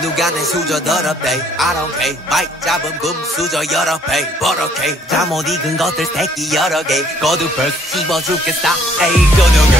누가 내 수저 더럽대 I don't pay 마이크 잡은 금 수저 여러 배. 버럭해 잠못 익은 것들 새끼 여러 개. 거두 벌 씹어 죽겠다. 에이 거두개.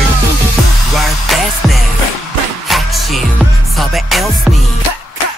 Work that's now 핵심. 섭외 els니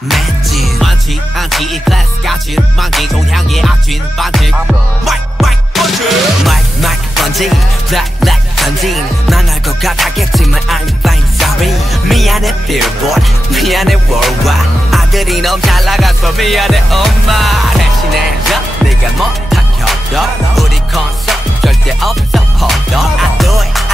맷진 많지 않지. 이 클래스 같이 만기 종향의 악진. 반칙. 마이크 마이크 번지. 마이크 마이크 번지. 블랙 블랙 전진 난알 것 같았겠지만 I'm fine sorry 미안해 billboard. 미안해 worldwide. 아들이 너무 잘 나가서 미안해 엄마. 대신해줘 네가 못한 협력 우리 콘서트 절대 없어 hold on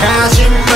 하지마